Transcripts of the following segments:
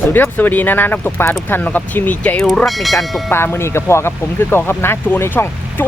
สวัสดีครับสวัสดีนานานักตกปลาทุกท่านนะครับที่มีใจรักในการตกปลามือนี้กับพ่อครับผมคือกอครับนาโจในช่องโจ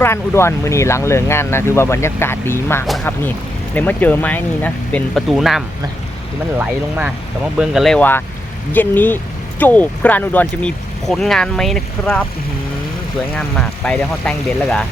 ร้านอุดรมือนี้หลังเลิกงานนะถือว่าบรรยากาศดีมากนะครับนี่ในเมื่อเจอไม้นี่นะเป็นประตูน้ำนะที่มันไหลลงมาแต่มาเบิ่งกันเลยว่า เย็นนี้โจร้านอุดรจะมีผลงานไหมนะครับหือสวยงามมากไปเดี๋ยวเขาแต่งเบ็ดแล้วกะ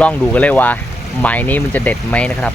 ลองดูกันเลยว่าไม้นี้มันจะเด็ดไหมนะครับ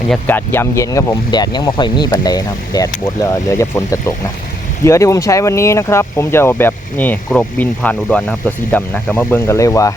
บรรยากาศยามเย็นครับผมแดดยังไม่ค่อยมีปันใดนะครับแดดบดเลยเหลือจะฝนจะตกนะเหยื่อที่ผมใช้วันนี้นะครับ ผมจะเอาแบบนี่กรบบินผ่านอุดรนะครับตัวสีดำนะก็มาเบิ่งกันเลยว่า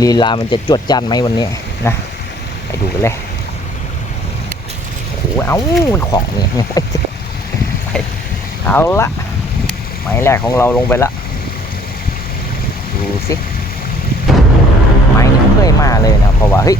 ลีลามันจะจวดจ้านไหมวันนี้นะไปดูกันเลยโอ้โหเอ้ามันของเนี่ยเอาละไม้แรกของเราลงไปละดูสิไม้นี่ไม่เคยมาเลยนะเพราะว่าเฮ้ย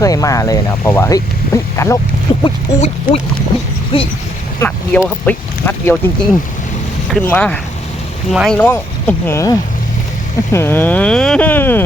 เฮ้ยอันนี้ไม่เคยมาเลยนะเพราะว่าเฮ้ยเฮ้ยกันแล้วอุ้ยอุ้ยอุ้ยอุ้ยเฮ้ยนัดเดียวครับเฮ้ยนัดเดียวจริง ๆ ขึ้นมาขึ้นมาไอ้น้องอื้อหืออื้อหือ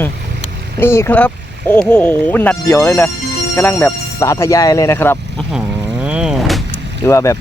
นี่ครับ โอ้โหนัดเดียวเลยนะกำลังแบบสาธยายเลยนะครับหือดูว่าแบบ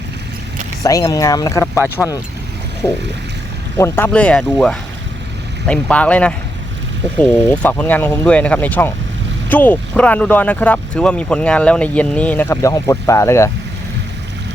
ไซส์งามๆนะครับปลาช่อนโอ้โหอ้วนตับเลยอะดูอะเต็มปากเลยนะ โอ้โห ฝากผลงานของผมด้วยนะครับในช่อง จูพรานอุดรนะครับ ถือว่ามีผลงานแล้วในเย็นนี้นะครับ เดี๋ยวห้องปลดป่าแล้วก็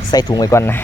ใส่ถุงไว้ก่อนนะ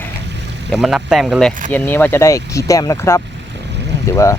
เดี๋ยวมานับแต้มกันเลย เย็นนี้ว่าจะได้กี่แต้มนะครับอืมเดี๋ยวว่า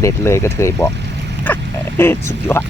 เด็ดเลยก็เทยบอก สุดยอด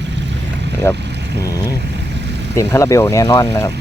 นะครับเต็มคาราเบลเนี่ยนอนนะครับ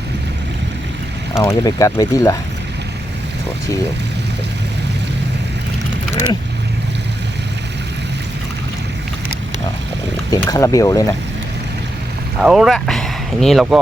เอาจะไปกัดไว้ที่ละโทษทีอ้เต็มคาราเบลเลยนะ เอาละทีนี้เราก็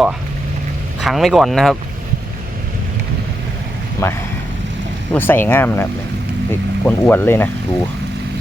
ขังไว้ก่อนนะครับ มาดูใส่ง่ามนะครับคนอ้วนเลยนะดู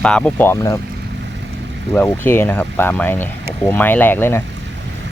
ปลาพวกผอมนะครับดูว่าโอเคนะครับปลาไม้เนี่ยโอ้โหไม้แรกเลยนะ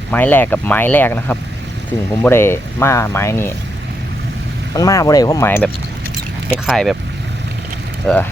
ไม้แรกกับไม้แรกนะครับซึ่งผมบ่ได้มาไม้นี่มันมาบ่ได้เพราะไม้แบบคล้ายๆแบบ เออ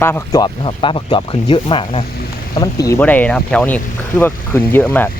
ปลาผักจอบนะครับปลาผักจอบขึ้นเยอะมากนะแล้วมันตีบ่ได้นะครับ แถวนี้คือว่าขึ้นเยอะมาก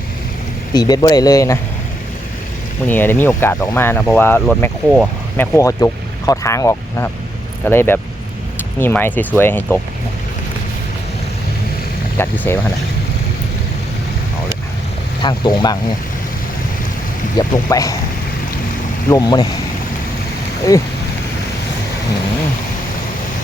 ตีเบ็ดบ่ได้เลยนะมื่อนี้ได้มีโอกาสออกมานะเพราะว่ารถแมคโครแมคโครเขาจุกเข้าทางออกนะครับ ก็เลยแบบมีไม้สวยๆให้ตกกัดพิเศษมากนะเอาเลยทางตรงบ้างเนี่ยหยียบลงไปลมมาเนี่ย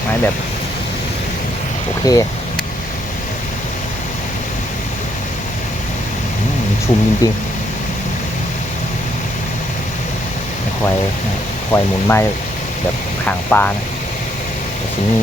ไม้แบบ โอเค อืม ชุ่มจริงๆคอยคอยหมุนไม้แบบขางปลานะทีนี้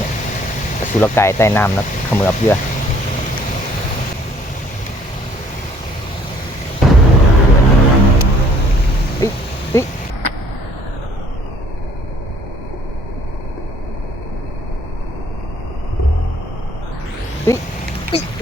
ปลาสุรกายใต้น้ำนะเขมือบเยื่อ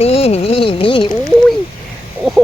นี่นี่นี่อุ้ย โอ้โห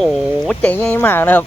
ใจง่ายมากนะครับ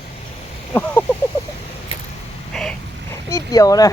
นิดเดียวนะ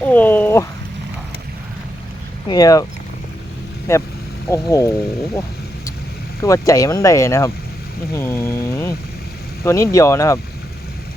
โอ้เนี่ยแบบโอ้โห คือว่าใจมันได้นะครับอื้อหือตัวนี้เดียวนะครับ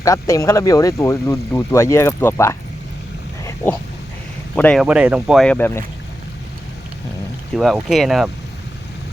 กัดเต็มคาราเบลได้ตัวดูดูตัวเยี่กับตัวปลาโอ้บ่ได้ครับบ่ได้ต้องปล่อยครับแบบนี้ถือว่าโอเคนะครับ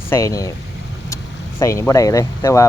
ใส่นี่ ใส่นี่บ่ได้เลย แต่ว่า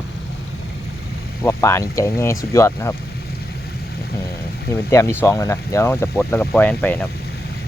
ว่าป่านี่ใจง่ายสุดยอดนะครับนี่เป็นแต้มที่สองแล้วนะเดี๋ยวเราจะปลดแล้วก็ปล่อยมันไปนะครับ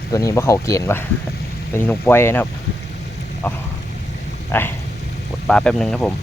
ตัวนี้ว่าเขาเกณฑ์ปะตัวนี้ลงปล่อยนะครับเอาไปปลดปลาแป๊บหนึงครับผม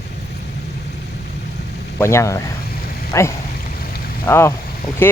ปล่อยยั่งนะไปเอาโอเค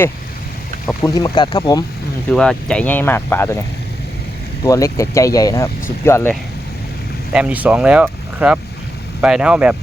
ขอบคุณที่มากัดครับผมคือว่าใจง่ายมากปลาตัวนี้ ตัวเล็กแต่ใจใหญ่นะครับ สุดยอดเลย แต้มที่สองแล้วครับ ไปนะเอาแบบ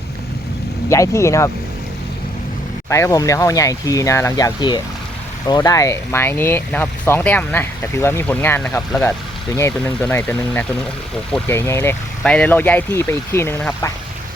ย้ายที่นะครับ ไปครับผมเดี๋ยวเข้าใหญ่ทีนะ หลังจากที่เราได้ไม้นี้นะครับสองแต้มนะแต่ถือว่ามีผลงานนะครับ แล้วก็ตัวใหญ่ตัวหนึ่งตัวน้อยตัวหนึ่งนะตัวหนึงโอ้โหโคตรใหญ่ใหญ่เลย ไปเดี๋ยวเราย้ายที่ไปอีกที่หนึ่งนะครับไป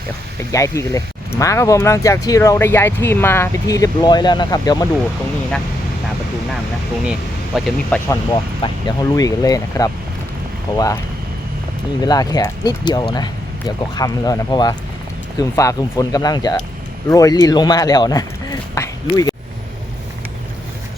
เดี๋ยวไปย้ายที่กันเลย มาครับผมหลังจากที่เราได้ย้ายที่มาไปนที่เรียบร้อยแล้วนะครับ เดี๋ยวมาดูตรงนี้นะหน้าประตูน้ำนะ ตรงนี้ว่าจะมีปลาช่อนบ่ไปเดี๋ยวเราลุยกันเลยนะครับ เพราะว่ามีเวลาแค่นิดเดียวนะ เดี๋ยวก็ค่ำแล้วนะเพราะว่าคืมฟ้าคืมฝนกำลังจะโรยลินลงมาแล้วนะ ลุยกัน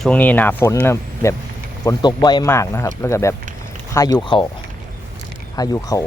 ช่วงนี้หนาฝนนะแบบฝนตกบ่อยมากนะครับ แล้วก็แบบพายุเขาพายุเขา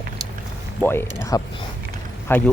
บ่อยนะครับ พายุ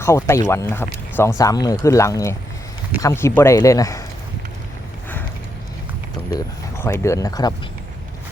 เข้าไต้หวันนะครับสองสามมือขึ้นหลังนี่ทำคลิปบ่ได้เลยนะต้องเดินคอยเดินนะครับ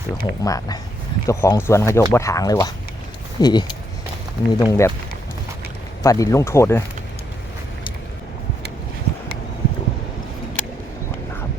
เดือหกมากนะเจ้าของสวนเขาจะบอกว่าถางเลยวะนี่ตรงแบบฝาดินลงโทษเลยดูก่อนนะครับ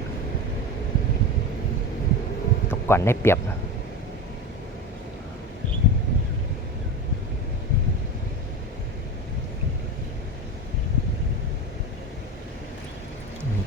ต ก่อนได้เปรียบนะ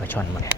ปลาช่อนมาเนี่ย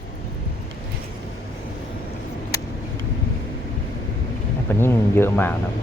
ปลานิ่มเยอะมากนะครับ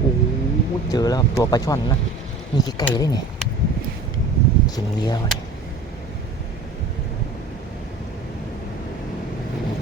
โอ้โหเจอแล้วครับตัวปลาช่อนนะ มีกี่ไก่ได้เนี่ย กินเลี้ยว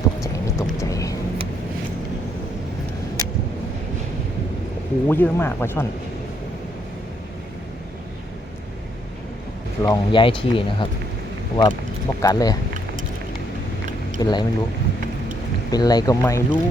ตกใจไมีตกใจโอ้เยอะมากปลาช่อน ลองย้ายที่นะครับ ว่าบอกกัดเลย เป็นไรไม่รู้ เป็นไรก็ไม่รู้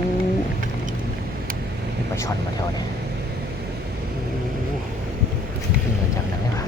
นี่ปลาช่อนมาแถวเนี่ยนี่มาจากไหนวะ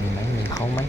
มีไหมมีเขาไหม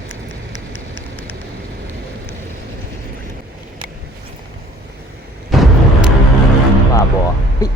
ว่าบอเฮ้ย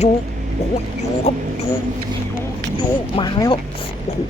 อยู่โอ้ยอยู่ครับอยู่อยู่มาแล้วโอ้โห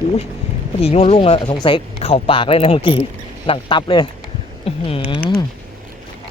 พอดีโยนลุ่งอะสงสัยเข่าปากเลยนะเมื่อกี้หนังตับเลยอื้อหือ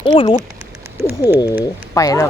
โอ้ยรุดโอ้โห ไปแล้ว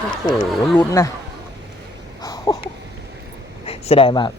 โอ้โหรุดนะเสียดายมาก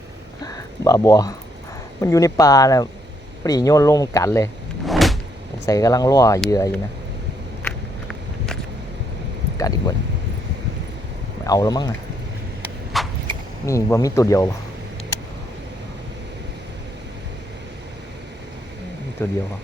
บาบัวมันอยู่ในป่านะปรีโยนลงกัดเลยสงสัยกำลังล่อเหยื่ออยู่นะ กัดอีกบน เอาแล้วมั้งนะมีบ่มีตัวเดียวบ่มีตัวเดียวบ่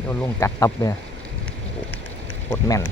โยนลงกัดตับเลยโคตรแม่น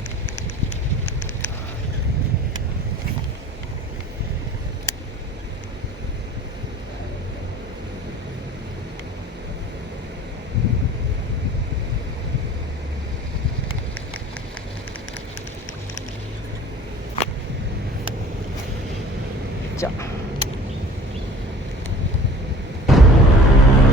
จะ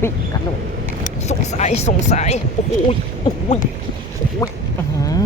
ปิกัดลงสงสัยสงสัยโอ้โหโอ้โหโอ้โหอื้อหือ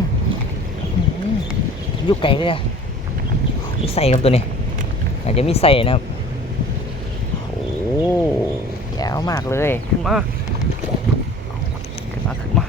อื้อหืออยู่ไกลเลยอะมีใส่กับตัวนี้อาจจะมีใส่นะครับโอ้โหแจ๋วมากเลยขึ้นมาขึ้นมาขึ้นมา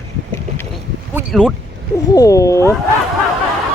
อุ้ยหลุดโอ้โห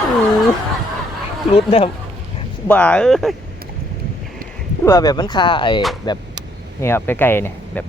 โอ้โหหลุดนะครับ บ้าเอ้ยคือว่าแบบมันคาไอ้แบบเนี่ยครับใกล้ๆเนี่ย แบบ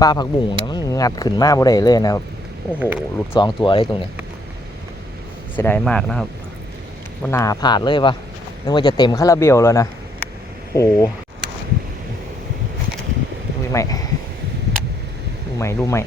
ปลาผักบุ้งนะมันงัดขึ้นมาบ่ได้เลยนะครับ โอ้โห หลุดสองตัวเลยตรงนี้ เสียดายมากนะครับมันหนาผาดเลยวะนึกว่าจะเต็มคาราเบลแล้วนะ โอ้ดูใหม่ดูใหม่ดูใหม่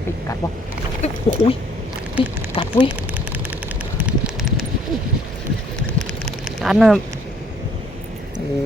เฮ้ยกัดวะเฮ้ยโอุ้ยกัดเว้ยกัดนะโอ้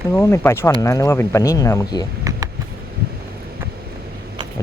นึกว่าเป็นปลาช่อนนะนึกว่าเป็นปลานิ่นนะเมื่อกี้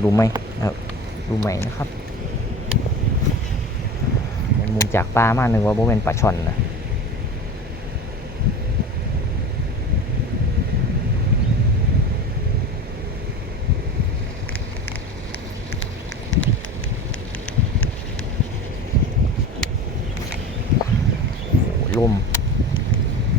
ดูไหมครับดูไหมนะครับมุมจากปลามากนึกว่าโบเป็นปลาช่อนนะโอ้โหลม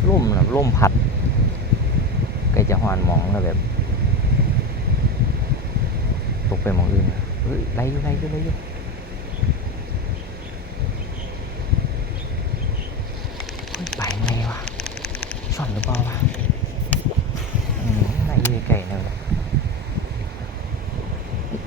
ลมนะลมพัดใกล้จะหอนห มองแล้วแบบ ตกไปมองอื่นเฮ้ยไรอยู่ไรอยู่ไรอยู่ไปไงวะซ่นหรือเปล่าวะอืมไรอยู่ไกลเนี่ย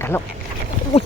กันแล้วอุ้ย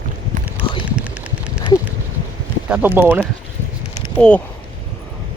การตัวโบนะ โอ้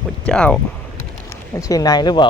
พระเจ้านั่นชื่อนายหรือเปล่า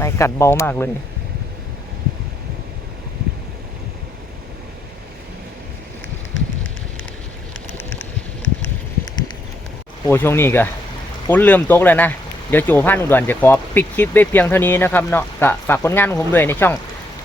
นายกัดเบามากเลย อ้ช่วงนี้ก็ฝนเริ่มตกแล้วนะ เดี๋ยวโจพานอุดรจะขอปิดคลิปไว้เพียงเท่านี้นะครับเนาะก็ฝากผลงานของผมด้วยในช่อง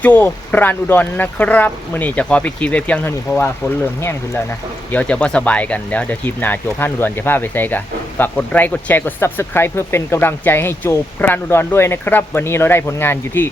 โจพรานอุดรนะครับมื้อนี้จะขอปิดคลิปไว้เพียงเท่านี้เพราะว่าฝนเริ่มแห้งขึ้นแล้วนะเดี๋ยวจะบ่สบายกันเดี๋ยวเดี๋ยวคลิปหน้าโจพานอุดรจะพาไปใส่กันฝากกดไลค์กดแชร์กด Subscribe เพื่อเป็นกำลังใจให้โจพรานอุดรด้วยนะครับวันนี้เราได้ผลงานอยู่ที่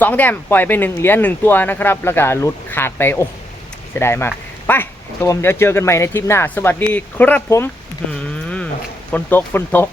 สองแต้มปล่อยไปหนึ่งเหรียญหนึ่งตัวนะครับแล้วก็ลุดขาดไปโอ้เสียดายมากไปครับผมเดี๋ยวเจอกันใหม่ในทริปหน้า สวัสดีครับผมอื้อหือฝ นตกฝนตก